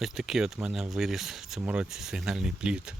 Ось такий от в мене виріс в цьому році сигнальний плід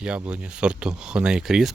яблуні сорту Honey Crisp.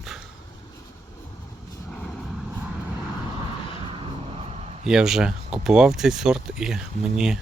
Я вже купував цей сорт і мені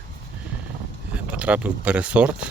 потрапив пересорт,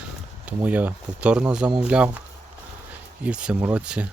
тому я повторно замовляв. І в цьому році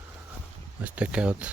ось таке от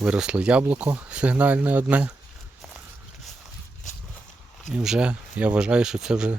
виросло яблуко сигнальне одне. І вже я вважаю, що це вже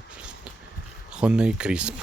Honey Crisp.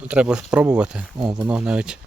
Ну, треба спробувати. О, воно навіть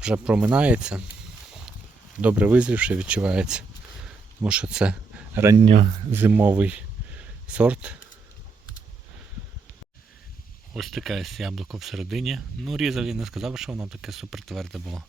вже проминається. Добре визрівши відчувається. Тому що це ранньозимовий сорт. Ось таке яблуко всередині. Ну, різав я не сказав, що воно таке супер тверде було.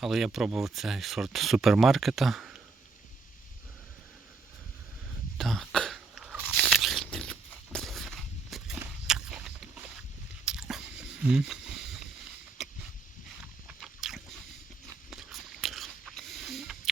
Але я пробував цей сорт супермаркета. Так. М.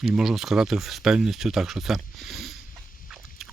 І можу сказати з певністю так, що це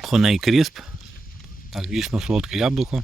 Honey Crisp. Так, дійсно солодке яблуко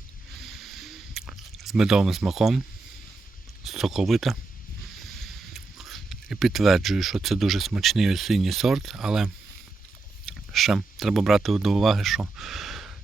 з медовим смаком, соковите. І підтверджую, що це дуже смачний осінній сорт, але ще треба брати до уваги, що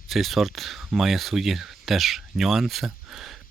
цей сорт має свої теж нюанси.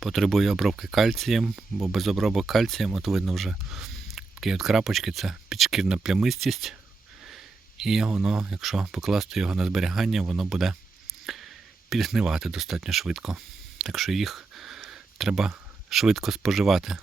Потребує обробки кальцієм, бо без обробок кальцієм, от видно вже такі от крапочки, це підшкірна плямистість. І воно, якщо покласти його на зберігання, воно буде підгнивати достатньо швидко. Так що їх треба швидко споживати.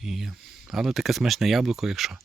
І... Але таке смачне яблуко, якщо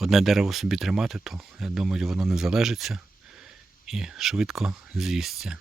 одне дерево собі тримати, то я думаю, воно не залежиться і швидко з'їсться.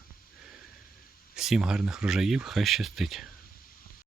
Всім гарних врожаїв, хай щастить.